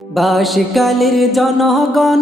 বাসিকালির জনগণ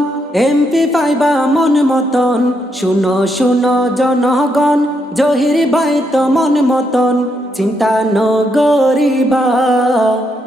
এমপি পাইবা মন মতন। শুনো শুনো, জনগণ, জহির ভাই তো মন মতন। চিন্তা নগরিবা,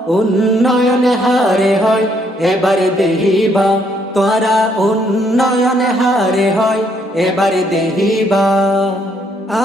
উন্নয়ন হারে হয়, এবারে দেহিবা। তোরা উন্নয়ন হারে হয়, এবারে দেহিবা।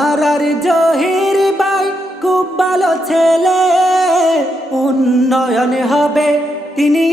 আর আর জহির ভাই, খুব ভালো ছেলে। উন্নয়ন হবে, তিনি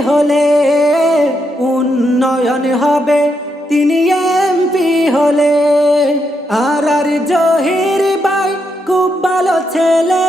হলে উন্নয়ন হবে। তিনি এমপি হলে আর আর জহির ভাই খুব ভালো ছেলে।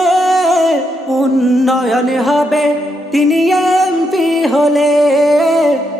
উন্নয়ন হবে। তিনি এমপি হলে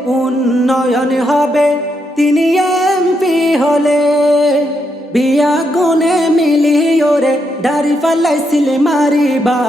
উন্নয়ন হবে। তিনি এমপি হলে বিয়া মিলিওরে দাড়ি ফালাইছিলে মারিবা,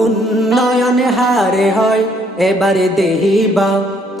উন্নয়ন হারে হয়, এবারে দেহিবা।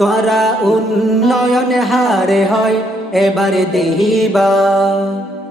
তোরা উন্নয়ন হারে হয়, এবারে দেহিবা।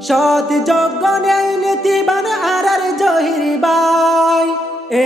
সৎ যজ্ঞ ন্যায় নীতিবান আর জহিরিবাই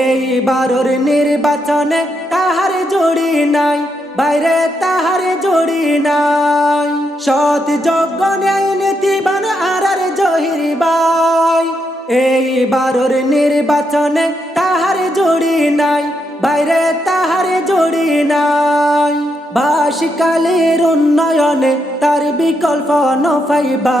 এই বারোর নির্বাচনে তাহার জড়ি নাই, বাইরে তাহার জড়ি নাই। সৎ যজ্ঞ ন্যায় নীতিবান আর জহিরিবাই এই বারোর নির্বাচনে তাহার জড়ি নাই, বাইরে তাহার জড়ি নাই। বাসকালের উন্নয়নে তার বিকল্প নফাইবা,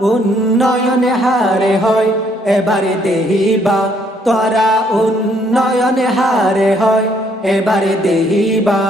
উন্নয়নে হারে হয়, এবারে দেহিবা। তোরা উন্নয়নে হারে হয়, এবারে দেহিবা।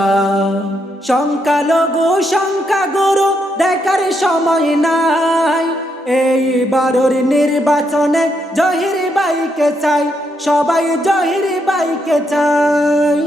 সংখ্যালঘু সংখ্যা গুরু দেখার সময় নাই। এই বারোর নির্বাচনে জহির বাইকে চাই, সবাই জহির বাইকে চাই।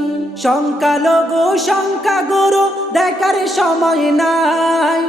সংখ্যালঘু সংখ্যা গুরু দেখার সময় নাই।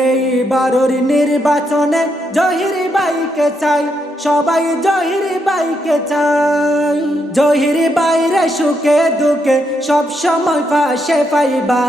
এই বারোর নির্বাচনে জহির বাইকে চাই, সবাই জহির বাইকে চাই। জহির বাইরে সুখে দুঃখে সব সময় পাশে পাইবা,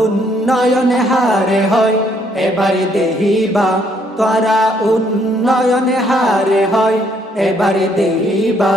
উন্নয়নে হারে হয়, এবারে দেহিবা। তোরা উন্নয়নে হারে হয়, এবারে দেহিবা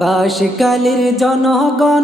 বাসকালির জনগণ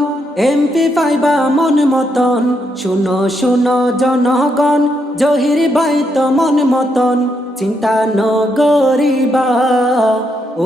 এমপি পাইবা মন মতন। শুনো শুনো জনগণ, জহির ভাই তো মন মতন। চিন্তা নগরিবা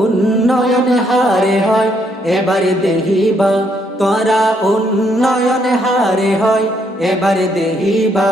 উন্নয়নে হারে হয়, এবারে দেহিবা তোরা উন্নয়নে হারে হয়, এবারে দেহিবা